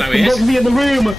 help! No, he he me in the room!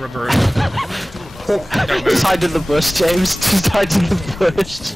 Rubber room. Just hide in the bush, James. Just hide in the bush.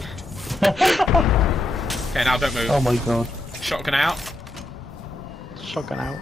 Okay, now don't move. oh my god. Shotgun out. Shotgun out.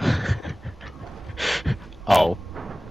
oh.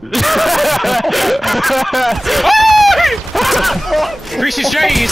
Creases J's!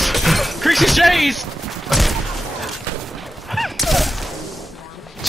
Creases J's!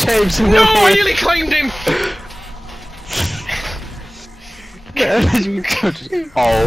James, No, I nearly claimed him! oh.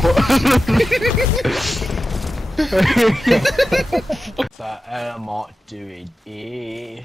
That am I doing here?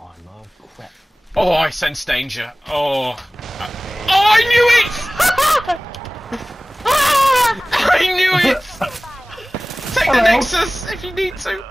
I'm a crap. Oh, I sense danger. Oh. Oh, I knew it! I knew it! Take the Hello. Nexus if you need to.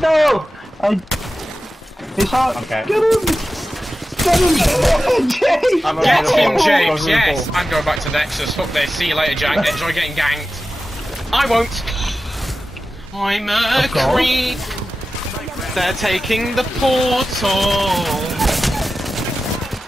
No! I... He's out! Okay. Get him! Get him! James! I'm Get him, ball. James, Over the yes! I'm going back to Nexus. Fuck this. See you later, Jack. Enjoy getting ganked. I won't. I'm a course. creep. They're taking the portal.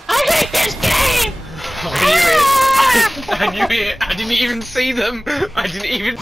I hate this game! I knew it. Ah! I knew it. I didn't even see them. I didn't even.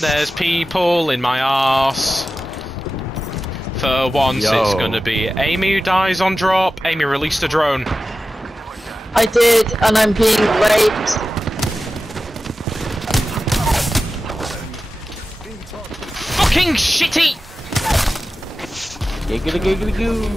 There's people in my ass. For once, it's gonna be Amy who dies on drop. Amy released a drone. I did, and I'm being raped. Fucking shitty! Giggly giggly goo.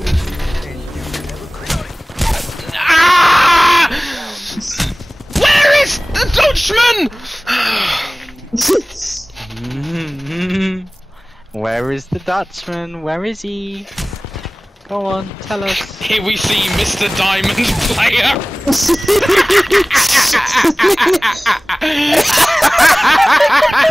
Ah! Where is the Dutchman? Where is the Dutchman? Where is he? Go on, tell us. Here we see Mr. Diamond Player.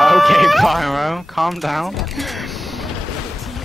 Okay, Pyro, calm down.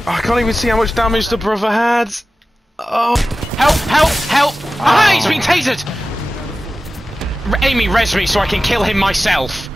I can't even see how much damage the brother had. Oh. Help, help, help! Ah, he's been tasered! R Amy, res me so I can kill him myself.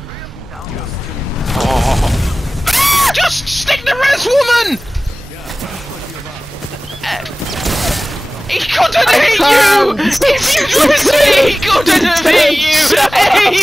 Oh. Ah, just stick the res woman! Uh, he couldn't hit you! If you res me, he couldn't have hit you! Amy!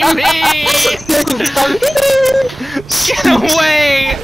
Amy! Get away!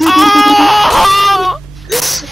Oh!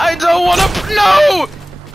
I don't want to. No!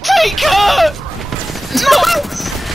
Take her! No!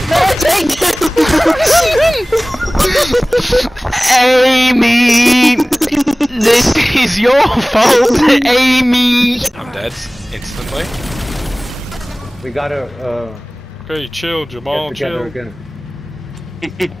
No, take her! Amy! This is your fault, Amy! I'm dead instantly. We gotta uh, Okay, chill, Jamal, get together again.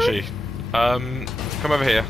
Gee. Um, come over here.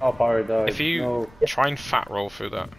Oh, power died. If you No. try and fat roll through that.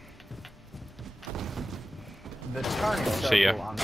The turning See ya. circle on.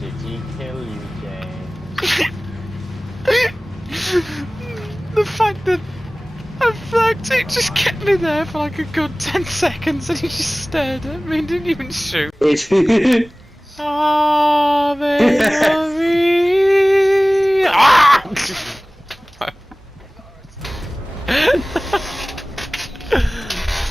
Did he kill you, James? the fact that I fucked it just kept me there for like a good 10 seconds and he just stared at me and didn't even shoot. Ah, baby. ah!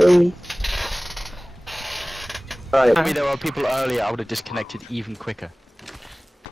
Silly. Tell me there were people earlier, I would have disconnected even quicker.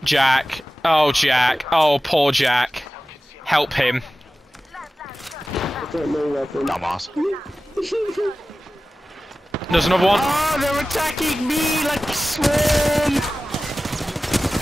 Jack. Oh, Jack. Oh, poor Jack. Help him. Dumbass. There's another one. Oh, they're attacking me like a swarm!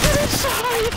Get inside!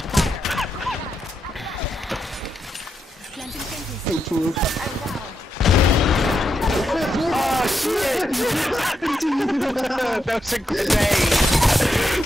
Oh shit! that was a grenade!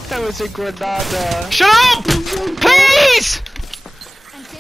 That was a grenada! Shut up! Please!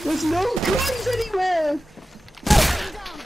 There's no guns anywhere!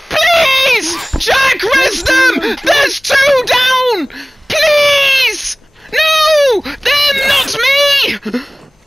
Please! Jack, res them! There's two down! Please! No! Them, not me!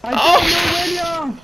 I don't Oh. know where you are!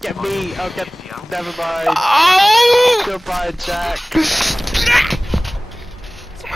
Get me! Oh, get. Never mind. Oh! Goodbye. Alright, Jack.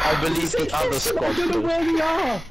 I believe the other squad. don't know will. where we are.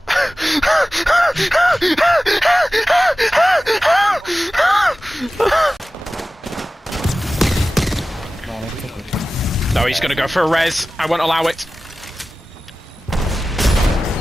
No, he's gonna go for a res. I won't allow it.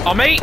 On me!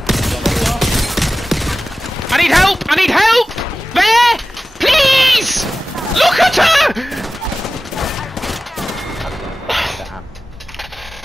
I need help! I need help! There! Please! Look at her!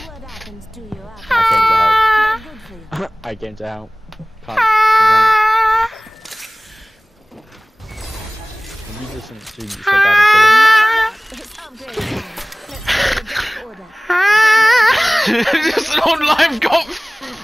What happens to you after I good for you? I came to help. Can't. You listen to you said that. It's upgrade time. Let's go to. Just on live got.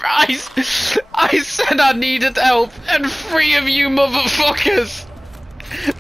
I, s- I said I needed help, and three of you motherfuckers.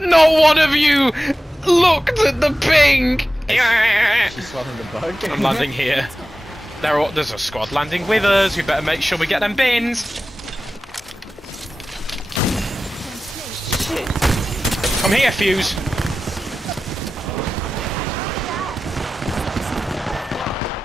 Not one of you looked at the ping. She's swallowing the bug. I'm landing here. There are, there's a squad landing with us. We better make sure we get them bins. Come here, Fuse.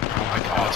Oh my god.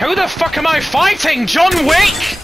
Who the fuck am I fighting? John Wick?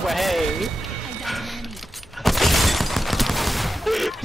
Away.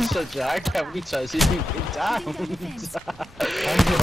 So Jack, how many times have you been down?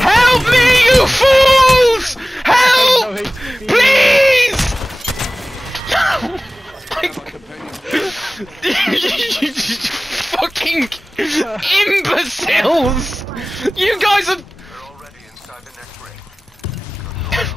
Help me, you fools! Help! Please! you fucking imbeciles! You guys are. already inside the next ring.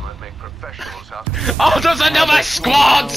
Might make professionals out of Oh, there's another squad!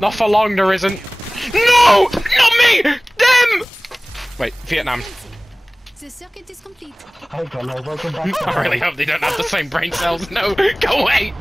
Not for long, there isn't. No! Not me! Them! Wait, Vietnam. The circuit is complete. Hey, Gunnar, welcome back. I really hope they don't have the same brain cells. No, go away!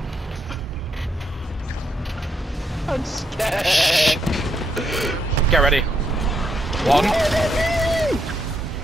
I'm scared. Get ready. One.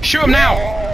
Shoot him now!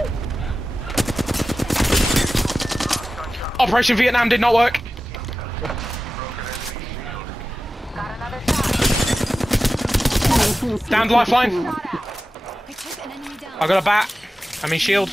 Operation Vietnam did not work. Downed lifeline. I took an enemy down. I got a bat. I mean shield.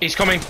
He's coming.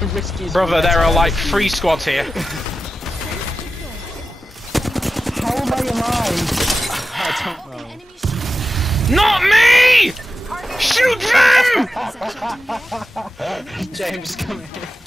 The riskiest. Brother, there are like three squads here. How am I alive? Not me! Shoot them! James, come here.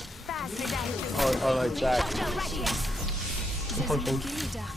Oh, oh no, Jack. There's a leader.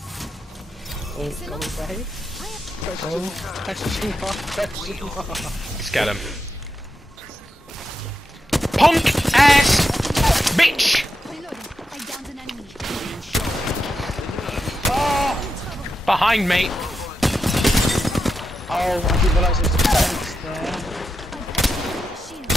Oh, go away. Question, question mark, question mark. Let's get him. Punk ass bitch! Reloading. I downed an enemy. Behind me. Oh, I didn't realise there was a fence there. Shield.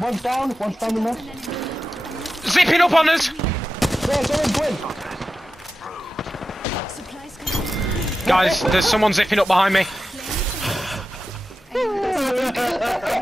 One's down, one's down the left. Zipping up on us! There's Owen Gwyn. Supplies complete. Guys, there's someone zipping up behind me.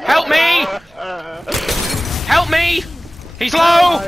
Help me! Help me! He's low!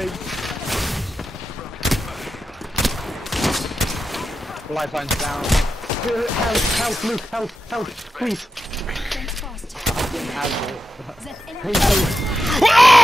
Lifeline's down. Help, help, Luke, help, help, please. Thanks fast. Has it. That enemy. Please, please.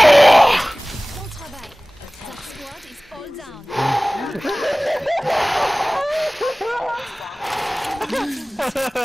Squad is all down.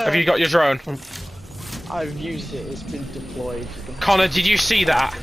Have you got your drone? I've used it, it's been deployed. Connor, did you see that?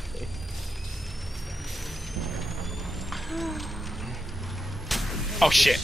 Oh shit.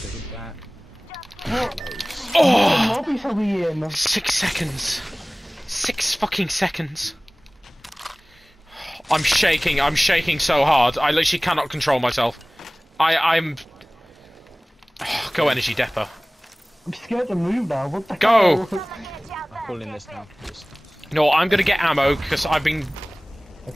Oh! What lobbies are we in? Six seconds. Six fucking seconds. I'm shaking. I'm shaking so hard. I literally cannot control myself. I, I'm. go energy depot. I'm scared to move now. What the Go! hell? Pulling this now. Just No, I'm gonna get ammo because I've been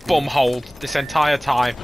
bumholed this entire time.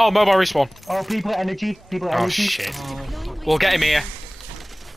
Oh, mobile respawn. Oh, people energy. People at Oh energy. shit. We'll get him here.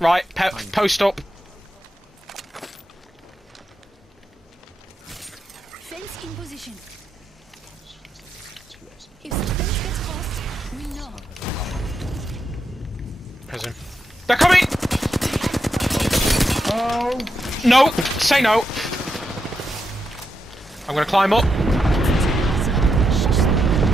Right, pe post up. They're coming! Oh, No! Say no! I'm gonna climb up.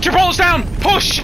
Gibraltar's down! Push!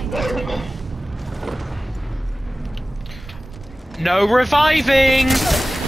No reviving!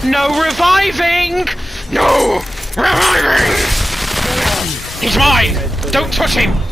No reviving! No reviving! He's mine! Don't touch him!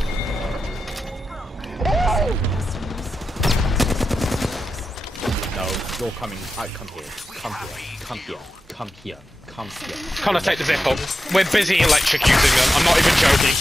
You're coming. I come here. Come here. Come here. Come here. Come here. Connor, take the zip up. We're busy electrocuting them. I'm not even joking.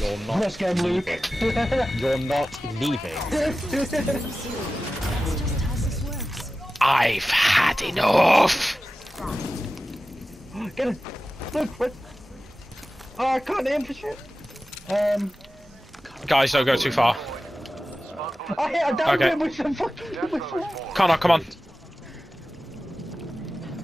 You're not. let's go, Luke. You're not leaving. That's just how this works. I've had enough! Get him. Look, what? Oh, I can't aim for shit. Um, Guys, don't go too far. I hit a down Okay. him with some fucking. With some... Connor, come on.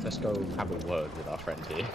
Let's go have a word with our friend here.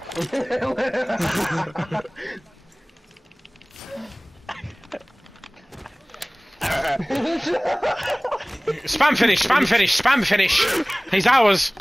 Spam finish, spam finish, spam finish! He's ours!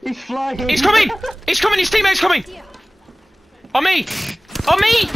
He's flying. He's coming! He's coming, his teammate's coming! On me! On me!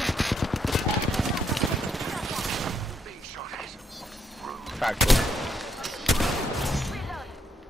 Back door.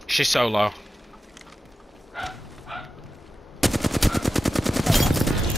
She's so low.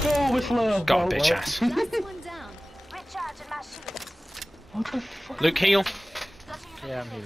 Go, Whistler. Got a Oh, bitch well. ass. Last one down. Luke, heal. Yeah, I'm here.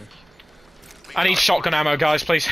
I need shotgun ammo, guys, please.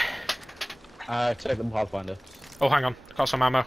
Uh, take the Pathfinder. Oh, hang on. Got some ammo.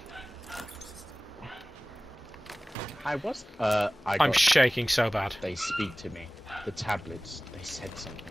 I was. Uh, I I'm got. shaking so bad. they speak to me. The tablets. They said something.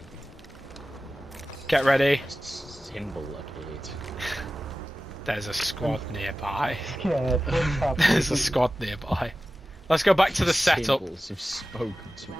Get ready. Symbol appeared. There's a squad nearby. Yeah. There's a squad nearby. Let's go back to the setup. Symbols have spoken to me.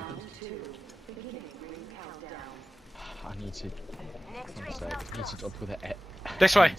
I need to. One. I need to drop with the This way.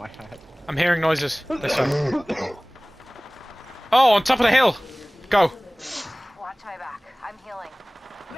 I had. I'm hearing noises. This way. Oh, on top of the hill! Go! Watch my back.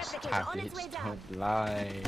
I'm healing. On its way down. don't lie.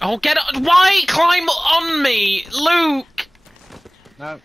Oh, get on! Why climb on me? Luke! No.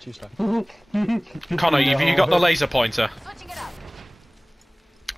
Too slow. Connor, you, you got the laser pointer. Switching it up.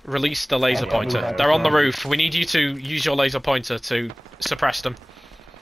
Release the laser pointer. They're on the roof. We need you to use your laser pointer to suppress them.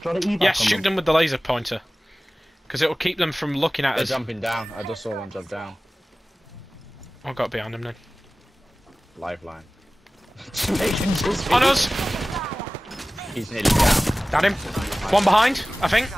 Try Yes, on shoot them with the laser pointer. Because it will keep them from looking at They're us. jumping down. I just saw one jump down. I got behind him then. Lifeline. On us! He's nearly down. Down him. One behind, I think. I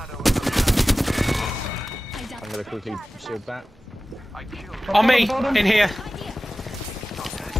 down. I'm gonna quickly shield back. On me, in here.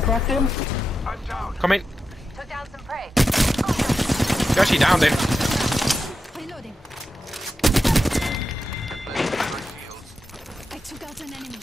Crack him. Come in. Took down some prey. You actually downed him. Reloading. I took out an enemy.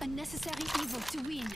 A necessary evil to win.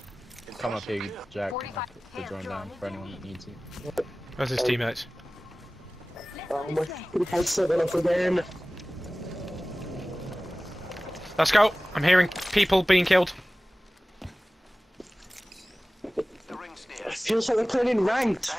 Come up here, Jack. 45 The drone down for anyone that needs it. Where's his teammates? Oh, my fucking headset went off again. Let's go. I'm hearing people being killed. The. Feels like we're playing in ranked.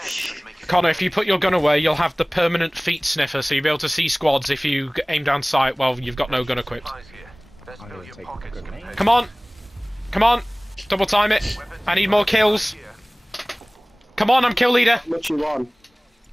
Connor, if you put your gun away, you'll have the permanent feet sniffer, so you'll be able to see squads if you aim down sight while you've got no gun equipped. Supplies here. Let's I'm fill gonna your take a pockets. grenade. with Come on. Come on. Double time it. I need more kills. Come on, I'm kill leader. What you on?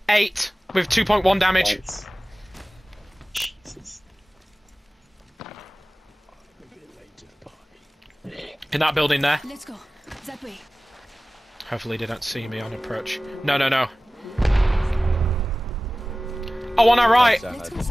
Eight with 2.1 damage. Thanks. Jesus. In that building there. Let's go. That way. Hopefully they don't see me on approach. No, no, no. Oh, on our right. I go that killed.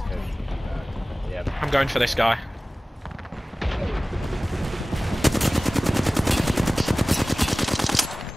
I'm going for this guy.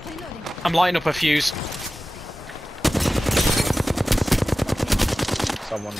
Reloading. I'm lighting up a fuse. Someone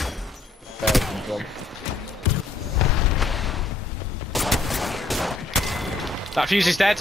failed and dropped. That fuse is dead.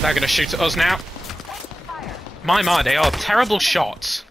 They're gonna shoot at us now. My my, they are terrible shots.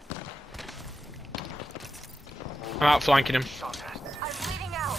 I'm outflanking him. I'm bleeding out.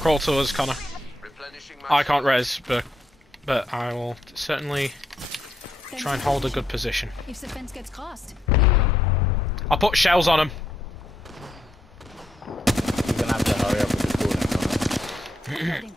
Crawl to us, Connor. I can't res, but but I will certainly try and hold a good position. If the fence gets crossed. I'll put shells on him. You're gonna have to hurry up with the cooling.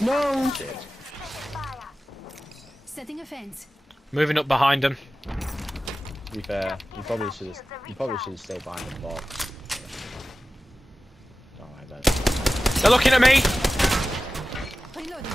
No! Setting a fence. Moving up behind him. To be fair, you probably should have. You probably should have stayed behind the box. Don't worry about it. They're looking at me. Reloading.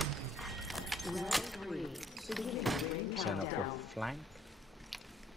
Setting up your flank.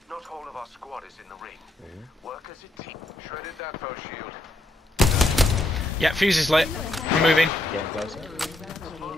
Not all of our squad is in the ring. Work as a team. Shredded that foe shield. Yeah, fuse is lit. I'm moving. Getting closer.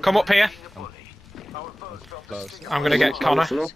Come up here. The bully. Our foes dropped Close. I'm gonna get Connor. Okay. Okay.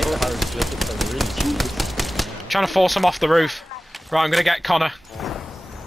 The hieroglyphics are really Trying to force him off the roof. Right, I'm gonna get Connor.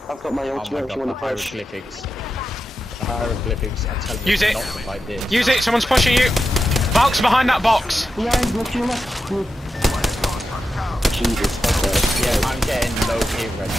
I've got my Oh my ultimate if god, hieroglyphics. Are telling Use it. not to fight this. Use it. Someone's pushing you. Valk's behind that box. Behind, look to left. Jesus, okay. Yeah, I'm getting low hit ready.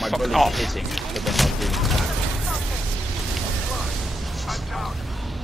My Fuck bullets off. hitting, but they're not doing damage.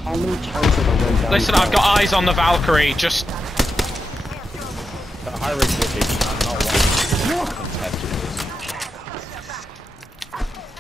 How many times have I down? Listen, I've got eyes on the Valkyrie. Just The hieroglyphics are not one contestants.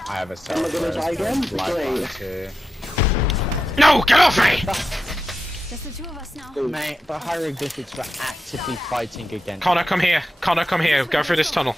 I have a Am I gonna die again? life Great. to... no, get off me. Just the two of us now. Mate, the hieroglyphics were actively fighting against Connor, come here. Connor, come here. Go through this tunnel.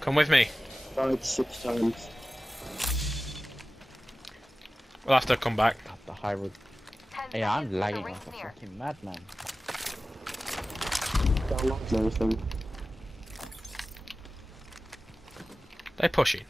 Come with me. Died six times. We'll have to come back. the hierog... Yeah, I'm lagging like a near. fucking madman. Downloads and everything. They're pushing.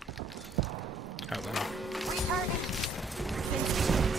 They're not. Recharging. Fence destroyed.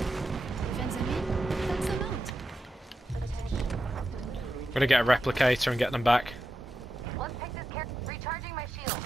Fence them in. Fence them out. We're gonna get a replicator and get them back. Let's pick this character. Recharging my shield.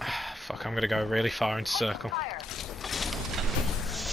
Fuck, I'm gonna go really far into circle.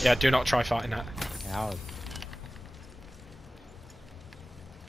Yeah, do not try fighting that. Yeah, I'll-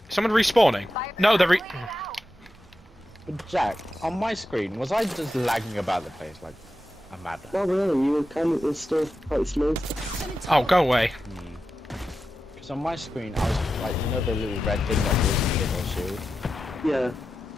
Someone respawning? No, they're re- Clean it out. But Jack, on my screen, was I just lagging about the place like a madman? Not really, you were kind of, it's still quite smooth. Oh, go away. Because on my screen, I was like, you know the little red thing that was in the shield? Yeah.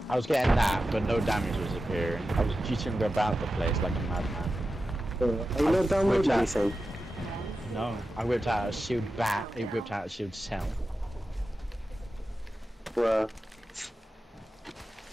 I was getting that, but no damage was appearing. I was cheating about the place like a madman. Uh, are you not downloading Which anything? No, I whipped out a shield bat, it whipped out a shield cell. Bruh.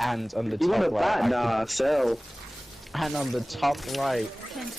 And on the You top right, bat? I Nah, sell. and on the top right,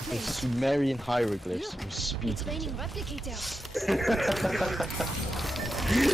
the. Sumerian hieroglyphs were It's speaking to raining me. replicators.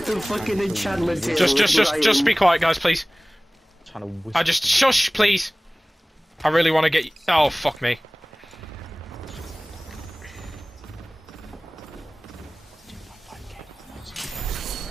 the fucking enchantment table Just, just, just, was just be quiet, guys, please. Trying to whisper. I just shush, please. I really want to get. Oh, fuck me.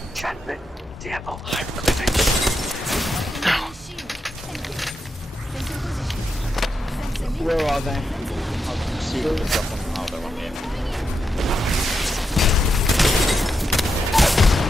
Enchantment table. Shield. Where are they? I can see oh, they're on here.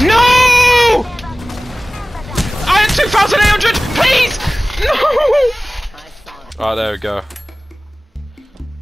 No! I had 2,800! Please! No! Right, there we go.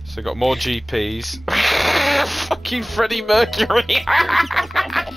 So got more GPs. Fucking Freddie Mercury.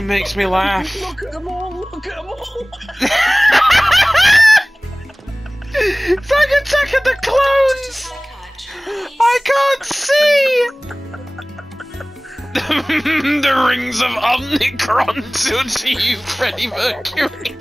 game makes me laugh. Look at them all, look at them all! It's like Attack of the Clones! I can't see! the rings of Omnicron to you, Freddie Mercury.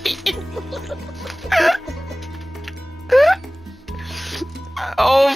oh,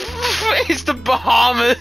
it's the Bahamas.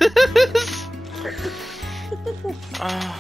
Ah,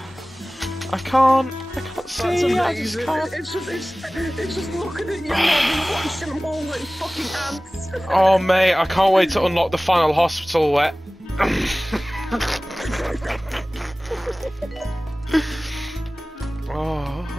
I can't. Can't see I just can't. It's just, it's, it's just looking at you and watching them all like fucking ants. oh mate, I can't wait to unlock the final hospital wet. oh.